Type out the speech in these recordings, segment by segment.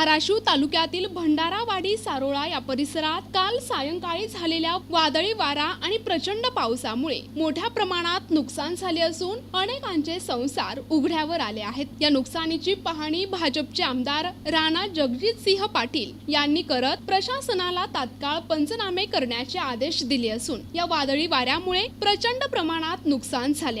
धाराशिव तालुक्यातील भंडारावाडी सारोळा या परिसरात काल सायंकाळी झालेल्या वादळी वारा आणि प्रचंड पावसामुळे मोठ्या प्रमाणात नुकसान झाले असून अनेकांचे संसार उघड्यावर आले आहेत. या नुकसानीची पाहणी भाजपचे आमदार राणा जगजित सिंह पाटील यांनी करत प्रशासनाला तात्काळ पंचनामे करण्याचे आदेश दिले असून या वादळी वाऱ्यामुळे प्रचंड प्रमाणात नुकसान झाले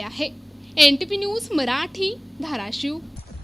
आहे. NTP news Marathi Dharashiv.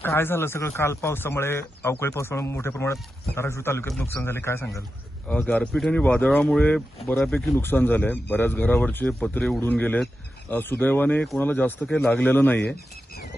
काय झालं सगळं? काल पावसामुळे अवकाळी पावसामुळे मोठ्या प्रमाणात धाराशिव तालुक्यात नुकसान झाले. काय सांगाल? अ, गारपीट आणि वादळामुळे बऱ्यापैकी नुकसान झालंय. बऱ्याच घरावरचे पत्रे उडून गेलेत. अ, सुदैवाने कोणाला जास्त काही लागलेलं नाहीये.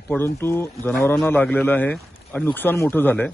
परंतु जनावरांना लागलेलं आहे आणि नुकसान मोठं झालंय.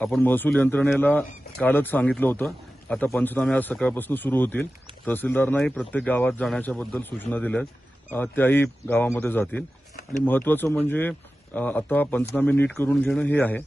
आपण महसूल यंत्रणेला कालच सांगितलं होतं. आता पंचनामे आज सकाळपासून सुरू होतील. तहसीलदारांनाही प्रत्येक गावात जाण्याच्या बद्दल सूचना दिल्यात. अ, त्याही गावामध्ये जातील. आणि महत्वाचं म्हणजे आता पंचनामे नीट करून घेणं हे आहे.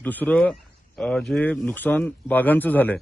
दुसरं जे नुकसान बागांचं झालंय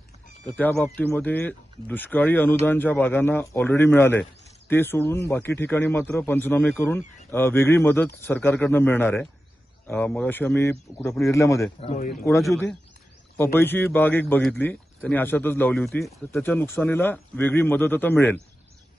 तर त्या बाबतीमध्ये दुष्काळी अनुदान ज्या बागांना ऑलरेडी मिळाले ते सोडून बाकी ठिकाणी मात्र पंचनामे करून वेगळी मदत सरकारकडनं मिळणार आहे. मग अशी आम्ही कुठं पण इरल्यामध्ये कोणाची होती? पपईची बाग एक बघितली. त्यांनी अशातच लावली होती. तर त्याच्या नुकसानीला वेगळी मदत आता मिळेल.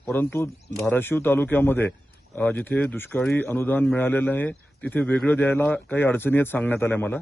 परंतु धाराशिव तालुक्यामध्ये जिथे दुष्काळी अनुदान मिळालेलं आहे तिथे वेगळं द्यायला काही अडचणी आहेत सांगण्यात आल्या मला.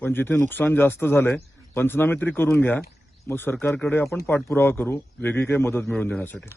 पण जिथे नुकसान जास्त झालंय पंचनामे तरी करून घ्या. मग सरकारकडे आपण पाठपुरावा करू वेगळी काही मदत मिळवून देण्यासाठी.